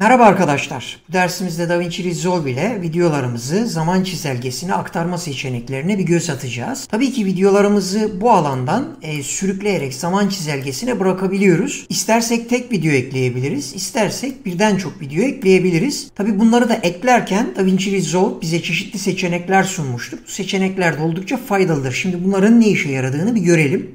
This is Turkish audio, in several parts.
Merhaba arkadaşlar. Bu dersimizde DaVinci Resolve ile videolarımızı zaman çizelgesine aktarma seçeneklerine bir göz atacağız. Tabii ki videolarımızı bu alandan e, sürükleyerek zaman çizelgesine bırakabiliyoruz. İstersek tek video ekleyebiliriz, istersek birden çok video ekleyebiliriz. Tabii bunları da eklerken DaVinci Resolve bize çeşitli seçenekler sunmuştur. Bu seçenekler de oldukça faydalıdır. Şimdi bunların ne işe yaradığını bir görelim.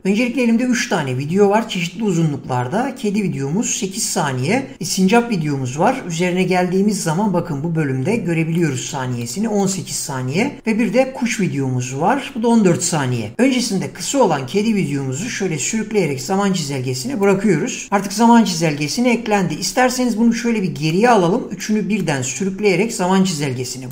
Öncelikle elimde 3 tane video var. Çeşitli uzunluklarda. Kedi videomuz 8 saniye. E, sincap videomuz var var. Üzerine geldiğimiz zaman bakın bu bölümde görebiliyoruz saniyesini 18 saniye ve bir de kuş videomuz var. Bu da 14 saniye. Öncesinde kısa olan kedi videomuzu şöyle sürükleyerek zaman çizelgesine bırakıyoruz. Artık zaman çizelgesine eklendi. İsterseniz bunu şöyle bir geriye alalım. Üçünü birden sürükleyerek zaman çizelgesine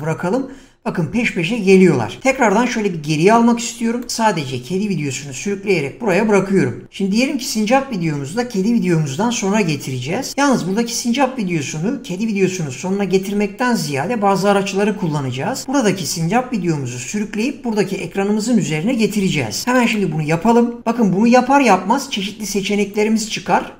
bırakalım. Bakın peş peşe geliyorlar. Tekrardan şöyle bir geriye almak istiyorum. Sadece kedi videosunu sürükleyerek buraya bırakıyorum. Şimdi diyelim ki sincap videomuzu da kedi videomuzdan sonra getireceğiz. Yalnız buradaki sincap videosunu kedi videosunun sonuna getirmekten ziyade bazı araçları kullanacağız. Buradaki sincap videomuzu sürükleyip buradaki ekranımızın üzerine getireceğiz. Hemen şimdi bunu yapalım. Bakın bunu yapar yapmaz çeşitli seçeneklerimiz çıkar.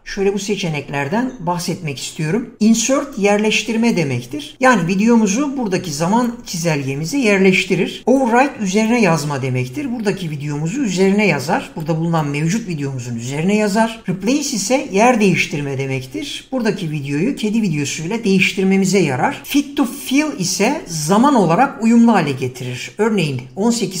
Şöyle bu seçeneklerden bahsetmek istiyorum. Insert yerleştirme demektir. Yani videomuzu buradaki zaman çizelgesi belgemizi yerleştirir. Overwrite üzerine yazma demektir. Buradaki videomuzu üzerine yazar. Burada bulunan mevcut videomuzun üzerine yazar. Replace ise yer değiştirme demektir. Buradaki videoyu kedi videosuyla değiştirmemize yarar. Fit to fill ise zaman olarak uyumlu hale getirir. Örneğin 18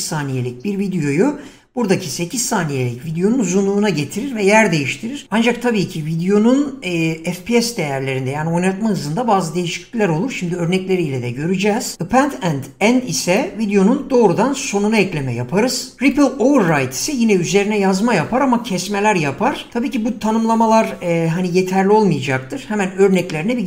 saniyelik bir videoyu buradaki 8 saniyelik videonun uzunluğuna getirir ve yer değiştirir. Ancak tabii ki videonun e, FPS değerlerinde yani oynatma hızında bazı değişiklikler olur. Şimdi örnekleriyle de göreceğiz. Append and end ise videonun doğrudan sonuna ekleme yaparız. Ripple override ise yine üzerine yazma yapar ama kesmeler yapar. Tabii ki bu tanımlamalar e, hani yeterli olmayacaktır. Hemen örneklerine bir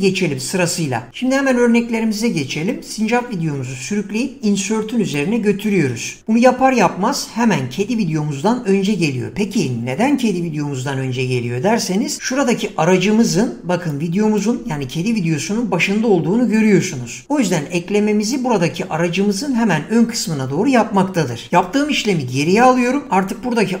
geçelim sırasıyla. Şimdi hemen örneklerimize geçelim. Sincap videomuzu sürükleyip insert'ün üzerine götürüyoruz. Bunu yapar yapmaz hemen kedi videomuzdan önce geliyor. Peki neden kedi videomuzdan önce geliyor derseniz şuradaki aracımızın bakın videomuzun yani kedi videosunun başında olduğunu görüyorsunuz. O yüzden eklememizi buradaki aracımızın hemen ön kısmına doğru yapmaktadır. Yaptığım işlemi geriye alıyorum. Artık buradaki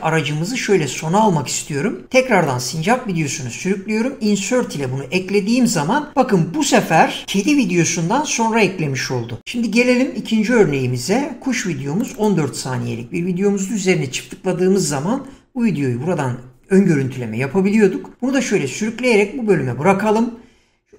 aracımızı şöyle sona almak istiyorum. Tekrardan sincap videosunu sürüklüyorum. Insert ile bunu eklediğim zaman bakın bu sefer kedi videosundan sonra eklemiş oldu. Şimdi gelelim ikinci örneğimize. Kuş videomuz 14 saniyelik bir videomuzun üzerine çift tıkladığımız zaman bu videoyu buradan ön görüntüleme yapabiliyorduk. Bunu da şöyle sürükleyerek bu bölüme bırakalım.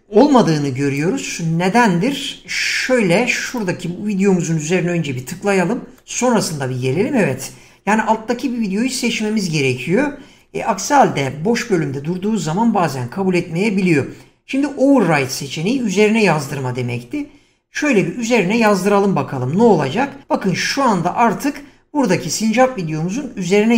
Olmadığını görüyoruz. Nedendir? Şöyle şuradaki bu videomuzun üzerine önce bir tıklayalım. Sonrasında bir gelelim. Evet. Yani alttaki bir videoyu seçmemiz gerekiyor. E, aksi halde boş bölümde durduğu zaman bazen kabul etmeyebiliyor. Şimdi override seçeneği üzerine yazdırma demekti. Şöyle bir üzerine yazdıralım bakalım ne olacak. Bakın şu anda artık buradaki sincap videomuzun üzerine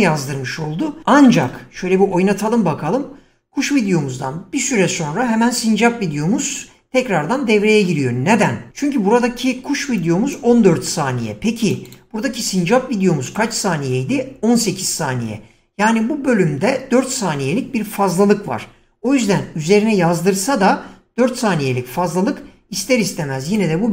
yazdırmış oldu. Ancak şöyle bir oynatalım bakalım. Kuş videomuzdan bir süre sonra hemen sincap videomuz tekrardan devreye giriyor. Neden? Çünkü buradaki kuş videomuz 14 saniye. Peki buradaki sincap videomuz kaç saniyeydi? 18 saniye. Yani bu bölümde 4 saniyelik bir fazlalık var. O yüzden üzerine yazdırsa da 4 saniyelik fazlalık ister istemez yine de bu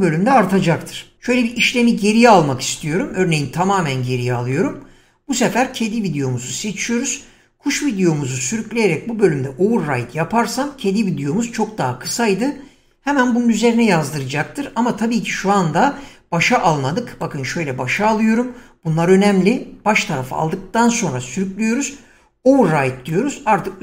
bölümde artacaktır. Şöyle bir işlemi geriye almak istiyorum. Örneğin tamamen geriye alıyorum. Bu sefer kedi videomuzu seçiyoruz. Kuş videomuzu sürükleyerek bu bölümde override yaparsam kedi videomuz çok daha kısaydı. Hemen bunun üzerine yazdıracaktır. Ama tabii ki şu anda başa almadık. Bakın şöyle başa alıyorum. Bunlar önemli. Baş tarafı aldıktan sonra sürüklüyoruz override diyoruz. Artık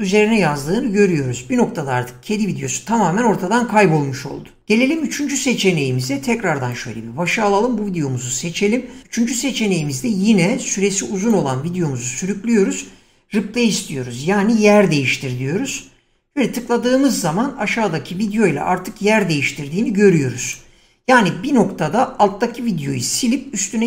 üzerine yazdığını görüyoruz. Bir noktada artık kedi videosu tamamen ortadan kaybolmuş oldu. Gelelim üçüncü seçeneğimize. Tekrardan şöyle bir başa alalım. Bu videomuzu seçelim. Üçüncü seçeneğimizde yine süresi uzun olan videomuzu sürüklüyoruz. Replace diyoruz. Yani yer değiştir diyoruz. Böyle tıkladığımız zaman aşağıdaki video ile artık yer değiştirdiğini görüyoruz. Yani bir noktada alttaki videoyu silip üstüne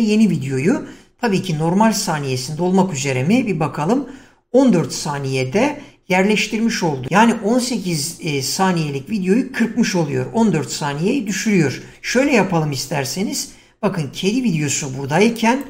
yeni videoyu tabii ki normal saniyesinde olmak üzere mi bir bakalım. 14 saniyede yerleştirmiş oldu. Yani 18 e, saniyelik videoyu kırpmış oluyor. 14 saniyeyi düşürüyor. Şöyle yapalım isterseniz. Bakın kedi videosu buradayken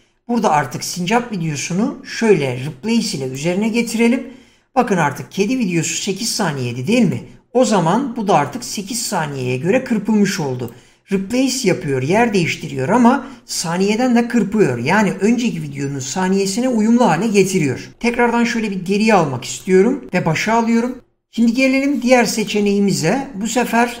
burada artık sincap videosunu şöyle replace ile üzerine getirelim. Bakın artık kedi videosu 8 saniyeydi değil mi? O zaman bu da artık 8 saniyeye göre kırpılmış oldu replace yapıyor, yer değiştiriyor ama saniyeden de kırpıyor. Yani önceki videonun saniyesine uyumlu hale getiriyor. Tekrardan şöyle bir geriye almak istiyorum ve başa alıyorum. Şimdi gelelim diğer seçeneğimize. Bu sefer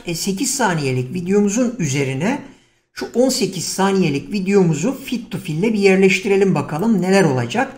8 e, saniyelik videomuzun üzerine şu 18 saniyelik videomuzu fit to fill ile bir yerleştirelim bakalım neler olacak.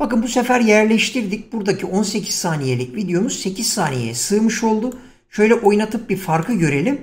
Bakın bu sefer yerleştirdik. Buradaki 18 saniyelik videomuz 8 saniyeye sığmış oldu. Şöyle oynatıp bir farkı görelim.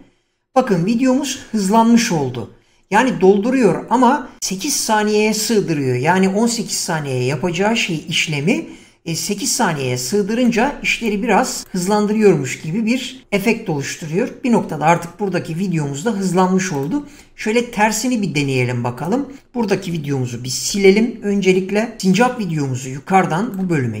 Bakın videomuz hızlanmış oldu. Yani dolduruyor ama 8 saniyeye sığdırıyor. Yani 18 saniyeye yapacağı şey işlemi 8 e, saniyeye sığdırınca işleri biraz hızlandırıyormuş gibi bir efekt oluşturuyor. Bir noktada artık buradaki videomuz da hızlanmış oldu. Şöyle tersini bir deneyelim bakalım. Buradaki videomuzu bir silelim. Öncelikle sincap videomuzu yukarıdan bu bölüme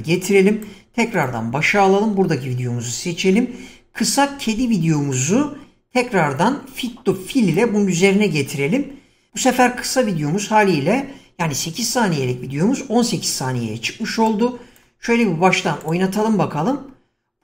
getirelim. Tekrardan başa alalım. Buradaki videomuzu seçelim. Kısa kedi videomuzu tekrardan fit to fill ile bunun üzerine getirelim. Bu sefer kısa videomuz haliyle yani 8 saniyelik videomuz 18 saniyeye çıkmış oldu. Şöyle bir baştan oynatalım bakalım.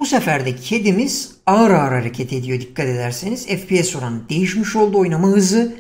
Bu sefer de kedimiz ağır ağır hareket ediyor dikkat ederseniz. FPS oranı değişmiş oldu oynama hızı.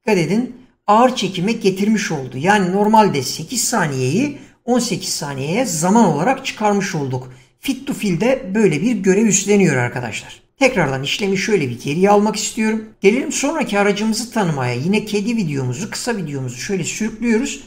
Dikkat edin ağır çekime getirmiş oldu. Yani normalde 8 saniyeyi 18 saniyeye zaman olarak çıkarmış olduk. Fit to Fill'de böyle bir görev üstleniyor arkadaşlar. Tekrardan işlemi şöyle bir geriye almak istiyorum. Gelelim sonraki aracımızı tanımaya. Yine kedi videomuzu, kısa videomuzu şöyle sürüklüyoruz.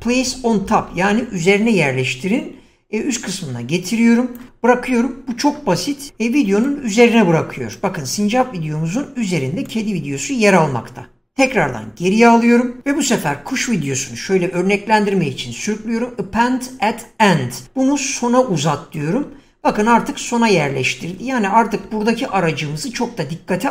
Place on top yani üzerine yerleştirin e, üst kısmına getiriyorum. Bırakıyorum. Bu çok basit. E, videonun üzerine bırakıyor. Bakın sincap videomuzun üzerinde kedi videosu yer almakta. Tekrardan geriye alıyorum ve bu sefer kuş videosunu şöyle örneklendirme için sürüklüyorum. Append at end. Bunu sona uzat diyorum. Bakın artık sona yerleştirdi. Yani artık buradaki aracımızı çok da dikkate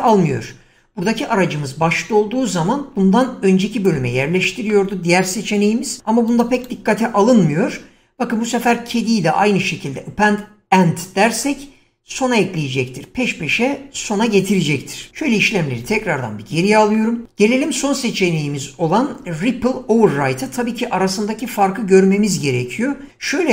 almıyor. Buradaki aracımız başta olduğu zaman bundan önceki bölüme yerleştiriyordu diğer seçeneğimiz. Ama bunda pek dikkate alınmıyor. Bakın bu sefer kediyi de aynı şekilde append and dersek sona ekleyecektir. Peş peşe sona getirecektir. Şöyle işlemleri tekrardan bir geriye alıyorum. Gelelim son seçeneğimiz olan Ripple Overwrite'a. Tabii ki arasındaki farkı görmemiz gerekiyor. Şöyle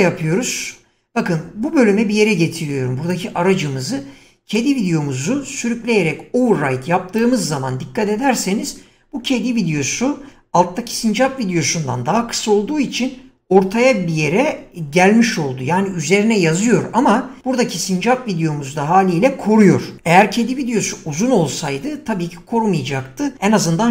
yapıyoruz. Bakın bu bölüme bir yere getiriyorum. Buradaki aracımızı kedi videomuzu sürükleyerek overwrite yaptığımız zaman dikkat ederseniz bu kedi videosu alttaki sincap videosundan daha kısa olduğu için ortaya bir yere gelmiş oldu. Yani üzerine yazıyor ama buradaki sincap videomuzda haliyle koruyor. Eğer kedi videosu uzun olsaydı tabii ki korumayacaktı. En azından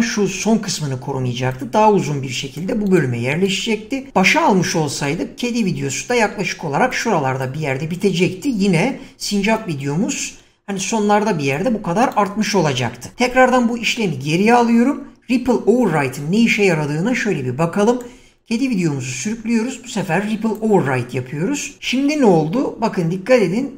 şu son kısmını korumayacaktı. Daha uzun bir şekilde bu bölüme yerleşecekti. Başa almış olsaydık kedi videosu da yaklaşık olarak şuralarda bir yerde bitecekti. Yine sincap videomuz hani sonlarda bir yerde bu kadar artmış olacaktı. Tekrardan bu işlemi geriye alıyorum. Ripple Overwrite'ın ne işe yaradığına şöyle bir bakalım. Kedi videomuzu sürüklüyoruz. Bu sefer Ripple Override yapıyoruz. Şimdi ne oldu? Bakın dikkat edin.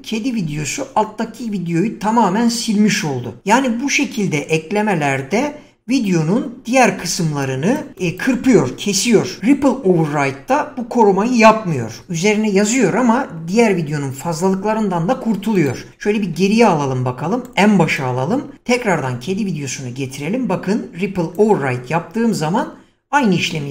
Kedi videosu alttaki videoyu tamamen silmiş oldu. Yani bu şekilde eklemelerde videonun diğer kısımlarını e, kırpıyor, kesiyor. Ripple Override'da bu korumayı yapmıyor. Üzerine yazıyor ama diğer videonun fazlalıklarından da kurtuluyor. Şöyle bir geriye alalım bakalım. En başa alalım. Tekrardan kedi videosunu getirelim. Bakın Ripple Override yaptığım zaman aynı işlemi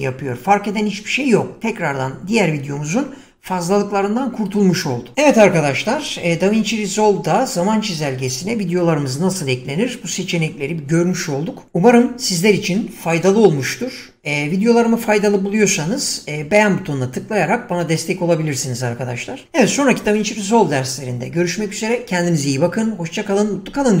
yapıyor. Fark eden hiçbir şey yok. Tekrardan diğer videomuzun fazlalıklarından kurtulmuş oldu. Evet arkadaşlar e, DaVinci Resolve'da zaman çizelgesine videolarımız nasıl eklenir bu seçenekleri görmüş olduk. Umarım sizler için faydalı olmuştur. E, videolarımı faydalı buluyorsanız e, beğen butonuna tıklayarak bana destek olabilirsiniz arkadaşlar. Evet sonraki DaVinci Resolve derslerinde görüşmek üzere. Kendinize iyi bakın. Hoşçakalın, mutlu kalın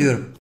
diyorum.